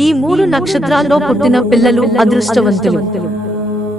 ఈ మూడు నక్షత్రాల్లో పుట్టిన పిల్లలు అదృష్టవంతులు.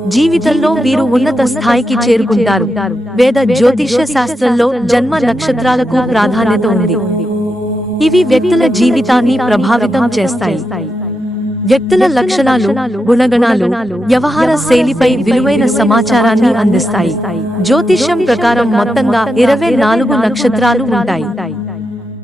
జీవితంలో వీరు ఉన్నత స్థాయికి చేరుకుంటారు. వేద జ్యోతిష్య శాస్త్రంలో జన్మ నక్షత్రాలకు ప్రాధాన్యత ఉంది. ఇవి వ్యక్తుల జీవితాన్ని ప్రభావితం చేస్తాయి. వ్యక్తుల లక్షణాలు గుణగణాలు వ్యవహార శైలిపై విలువైన సమాచారాన్ని అందిస్తాయి. జ్యోతిష్యం ప్రకారం మొత్తంగా ఇరవై నాలుగు నక్షత్రాలు ఉంటాయి.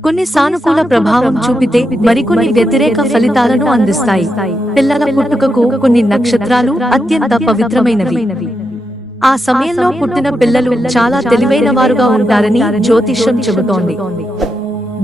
కొన్ని సానుకూల ప్రభావం చూపితే మరికొన్ని వ్యతిరేక ఫలితాలను అందిస్తాయి. పిల్లల పుట్టుకకు కొన్ని నక్షత్రాలు అత్యంత పవిత్రమైనవి. ఆ సమయంలో పుట్టిన పిల్లలు చాలా తెలివైన వారుగా ఉంటారని జ్యోతిష్యం చెబుతోంది.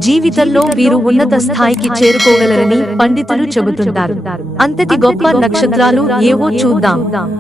జీవితంలో వీరు ఉన్నత స్థాయికి చేరుకోగలరని పండితులు చెబుతుంటారు. అంతటి గొప్ప నక్షత్రాలు ఏవో చూద్దాం.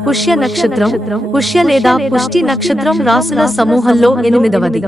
పుష్య నక్షత్రం పుష్య లేదా పుష్టి నక్షత్రం రాసుల సమూహంలో ఎనిమిదవది.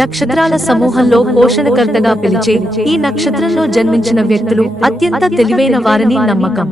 నక్షత్రాల సమూహంలో పోషణకర్తగా పిలిచే ఈ నక్షత్రంలో జన్మించిన వ్యక్తులు అత్యంత తెలివైన వారని నమ్మకం.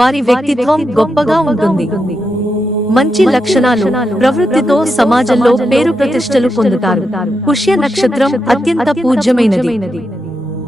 వారి వ్యక్తిత్వం గొప్పగా ఉంటుంది. మంచి లక్షణాలు ప్రవృత్తితో సమాజంలో పేరు ప్రతిష్టలు పొందుతారు. పుష్య నక్షత్రం అత్యంత పూజ్యమైనది.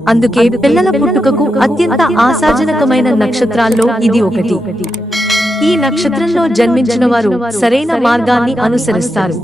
అందుకే పిల్లల పుట్టుకకు అత్యంత ఆశాజనకమైన నక్షత్రాల్లో ఇది ఒకటి. ఈ నక్షత్రంలో జన్మించిన వారు సరైన మార్గాన్ని అనుసరిస్తారు.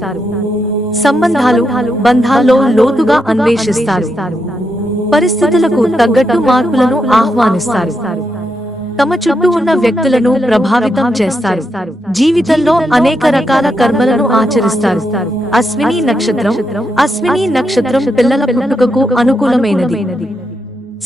సంబంధాలు బంధాల్లో లోతుగా అన్వేషిస్తారు. పరిస్థితులకు తగ్గట్టు మార్పులను ఆహ్వానిస్తారు. తమ చుట్టూ ఉన్న వ్యక్తులను ప్రభావితం చేస్తారు. జీవితంలో అనేక రకాల కర్మలను ఆచరిస్తారు. అశ్విని నక్షత్రం అశ్విని నక్షత్రం పిల్లల పుట్టుకకు అనుకూలమైనది.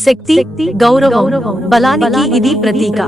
శక్తి గౌరవం బలానికి ఇది ప్రతీక.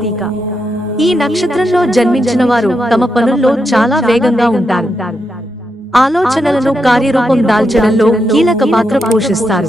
ఈ నక్షత్రంలో జన్మించిన వారు తమ పనుల్లో చాలా వేగంగా ఉంటారు. ఆలోచనలను కార్యరూపం దాల్చడంలో కీలక పాత్ర పోషిస్తారు.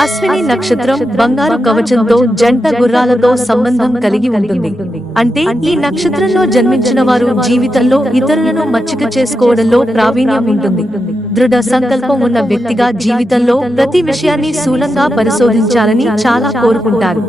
అశ్విని నక్షత్రం బంగారు కవచంతో జంట గుర్రాలతో సంబంధం కలిగి ఉంటుంది. అంటే ఈ నక్షత్రంలో జన్మించిన వారు జీవితంలో ఇతరులను మచ్చిక చేసుకోవడంలో ప్రావీణ్యం ఉంటుంది. దృఢ సంకల్పం ఉన్న వ్యక్తిగా జీవితంలో ప్రతి విషయాన్ని స్థూలంగా పరిశోధించాలని చాలా కోరుకుంటారు.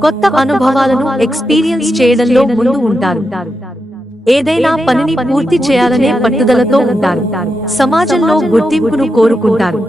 కొత్త అనుభవాలను ఎక్స్పీరియన్స్ చేయడంలో ముందు ఉంటారు. ఏదైనా పనిని పూర్తి చేయాలనే పట్టుదలతో ఉంటారు. సమాజంలో గుర్తింపును కోరుకుంటారు.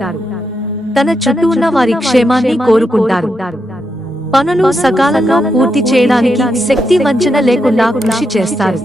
తన చుట్టూ ఉన్న వారి క్షేమాన్ని కోరుకుంటారు. పనులు సకాలంలో పూర్తి చేయడానికి శక్తి వంచన లేకుండా కృషి చేస్తారు.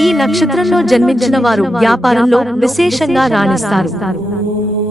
ఈ నక్షత్రంలో జన్మించిన వారు వ్యాపారంలో విశేషంగా రాణిస్తారు.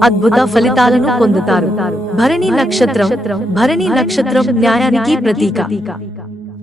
అద్భుత ఫలితాలను పొందుతారు. భరణి నక్షత్రం భరణి నక్షత్రం న్యాయానికి ప్రతీక.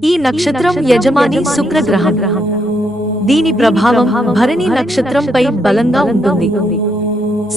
ఈ నక్షత్రం యజమాని శుక్రగ్రహం. దీని ప్రభావం భరణి నక్షత్రంపై బలంగా ఉంటుంది.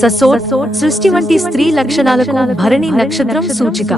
ససోట్ సృష్టి వంటి స్త్రీ లక్షణాలకు భరణి నక్షత్రం సూచిక.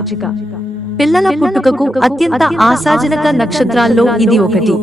పిల్లల పుట్టుకకు అత్యంత ఆశాజనక నక్షత్రాల్లో ఇది ఒకటి.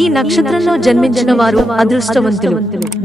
ఈ నక్షత్రంలో జన్మించిన వారు అదృష్టవంతులు.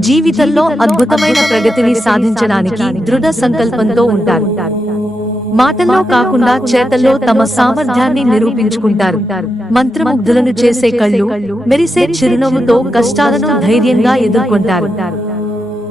జీవితంలో అద్భుతమైన ప్రగతిని సాధించడానికి దృఢ సంకల్పంతో ఉంటారు. మాటల్లో కాకుండా చేతల్లో తమ సామర్థ్యాన్ని నిరూపించుకుంటారు. మంత్రముగ్ధులను చేసే కళ్ళు మెరిసే చిరునవ్వుతో కష్టాలను ధైర్యంగా ఎదుర్కొంటారు.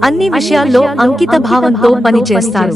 అన్ని విషయాల్లో అంకిత భావంతో పనిచేస్తారు.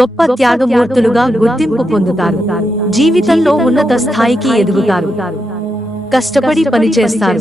గొప్ప త్యాగమూర్తులుగా గుర్తింపు పొందుతారు. జీవితంలో ఉన్నత స్థాయికి ఎదుగుతారు. కష్టపడి పనిచేస్తారు.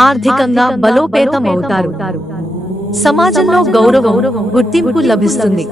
ఆర్థికంగా బలోపేతం అవుతారు సమాజంలో గౌరవం గుర్తింపు లభిస్తుంది.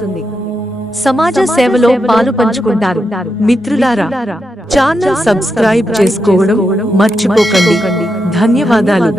సమాజ సేవలో పాలు పంచుకుంటారు. మిత్రులారా ఛానల్ సబ్స్క్రైబ్ చేసుకోవడం మర్చిపోకండి. ధన్యవాదాలు.